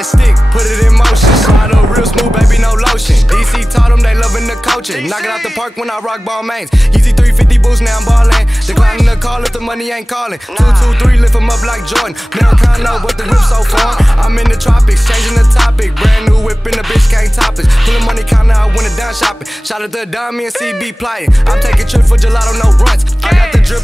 That stick, put it in motion. Slide up real smooth, baby, no lotion. DC taught them they loving the coaching. Knock it out the park when I rock Balmains. Easy 350 boost, now I'm ballin'. Declining the call if the money ain't calling. Two, two, three, lift them up like Jordan. Americano, but the whip so far. I'm in the tropics, changing the topic. Brand new whip in the bitch can't top it. Pulling money counter, I went down shopping. Shout out to Dummy and CB playing. I'm taking trips for gelato, no brunch. I got the drip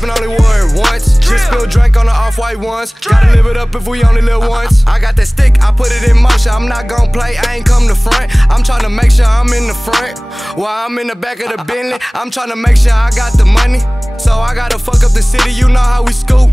drink on the off white ones. Gotta live it up if we only live once. I got that stick, I put it in motion. I'm not gon' play, I ain't come to front. I'm trying to make sure I'm in the front. While I'm in the back of the Bentley, I'm trying to make sure I got the money. So I gotta fuck up the city, you know how we scoop.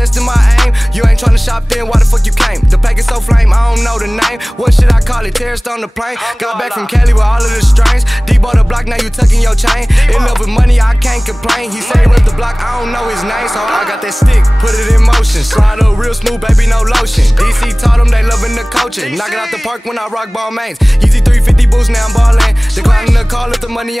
Testing my aim. You ain't tryna shop then, why the fuck you came? The pack is so flame, I don't know the name. What should I call it? Terrorist on the plane. Got back from Cali with all of the strains. Debo the block, now you tucking your chain. In love with money, I can't complain. He say rip the block, I don't know his name, so I got that stick, put it in motion. Slide up real smooth, baby, no lotion. DC taught them they loving the coaching. Knock it out the park when I rock Balmains. Easy 350 boost, now I'm ballin'. Declining the call if the money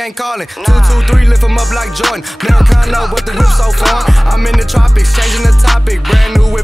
ain't calling. Two, two, three, lift them up like Jordan. Americano, but the whip so far. I'm in the tropics, changing the topic.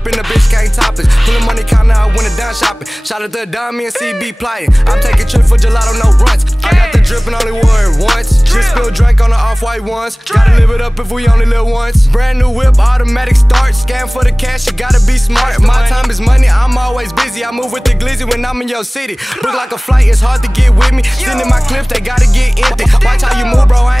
In the bitch can't top it. Pulling money counter, I went it down shopping. Shout out to Dummy and CB playing. I'm taking trips for gelato, no brunch. I got the drip and only wore it once. Just spill drink on the off white ones. Gotta live it up if we only live once. Brand new whip, automatic start. Scam for the cash, you gotta be smart. My time is money, I'm always busy. I move with the glizzy when I'm in your city. Book like a flight, it's hard to get with me. Sending my clips, they gotta get empty. Watch how you move, bro, I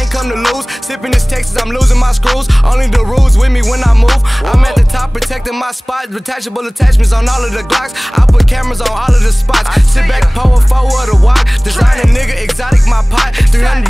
ain't come to lose. Sipping this Texas, I'm losing my screws. Only the rules with me when I move. I'm at the top, protecting my spot. Detachable attachments on all of the Glocks. I put cameras on all of the spots. Sit back, power forward the watch. Designer nigga, exotic my pot. 300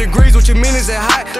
degrees, what you mean is it hot?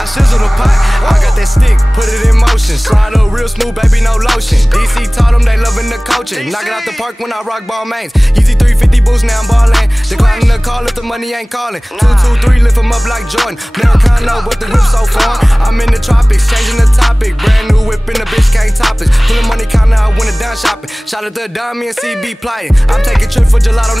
I sizzle the pot. I got that stick, put it in motion. Slide up real smooth, baby, no lotion. DC taught them they loving the coaching. Knock it out the park when I rock Balmains. Easy 350 boost, now I'm ballin'. Declining the call if the money ain't calling. Two, two, three, lift them up like Jordan. Americano, but the whip so far. I'm in the tropics, changing the topic. Brand new whip in the bitch can't top it. Pulling money counter, I went it down shopping. Shout out to Dummy and CB playing. I'm taking trips for gelato,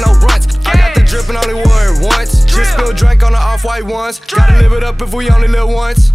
no brunch. Got the drip and only wore it once. Just spill drink on the off white ones. Gotta live it up if we only live once.